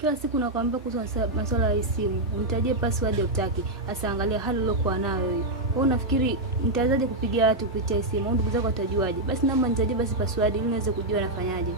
Kila siku nakwambia kuhusu masuala ya simu, unitajie password utaki, asaangalia hali uliokuwa nayo hiyo. Wewe unafikiri nitawezaje kupigia watu kupitia simu? Ndugu zako watajuaje? Basi naomba nitajie basi password ili niweze kujua nafanyaje.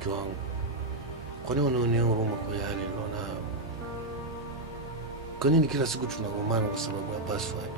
Mke wangu, nini unaonea huruma kwa yale nilionayo? Kwa nini kila siku tunagombana kwa sababu ya password?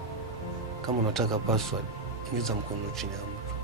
Kama unataka password, ingiza mkono chini ya mtu.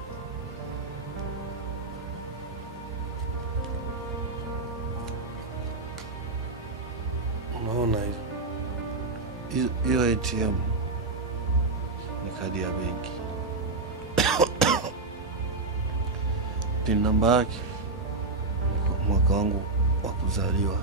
Unaona hiyo? ATM ni kadi ya benki. Pin namba yake. Mwaka wangu wa kuzaliwa,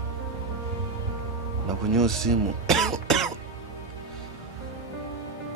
na kwenye hiyo simu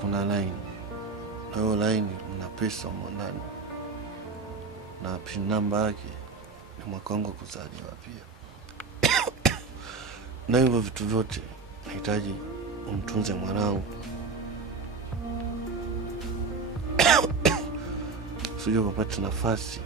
kuna line, na hiyo line mna pesa humo ndani, na pin namba yake ni mwaka wangu wa kuzaliwa pia. Na hivyo vitu vyote nahitaji umtunze mwanangu, sijui ukapata nafasi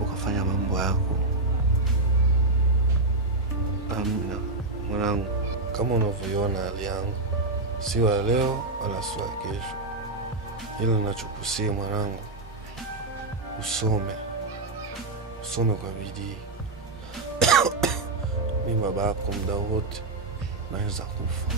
ukafanya mambo yako. Amina mwanangu, kama unavyoiona hali yangu, si wa leo wala si wa kesho, ila nachokusia mwanangu, usome, usome kwa bidii. Mi baba yako muda wote naweza kufa.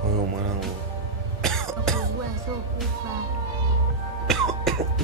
Kwa hiyo mwanangu,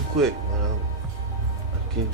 kweli mwanangu, lakini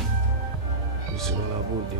usilo la budi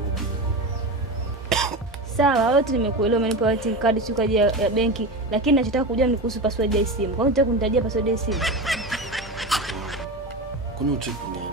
Sawa, yote nimekuelewa, umenipa waiting card tu kaji ya, ya benki, lakini nachotaka kujua ni kuhusu password ya simu. Kwa nini unataka kunitajia password ya simu? Kwani utaki kunielewa?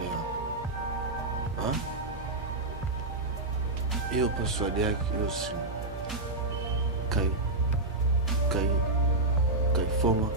Hiyo password yake hiyo simu. Kai kai kaifoma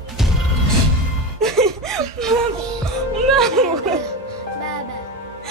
Baba,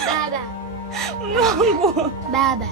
baba, baba,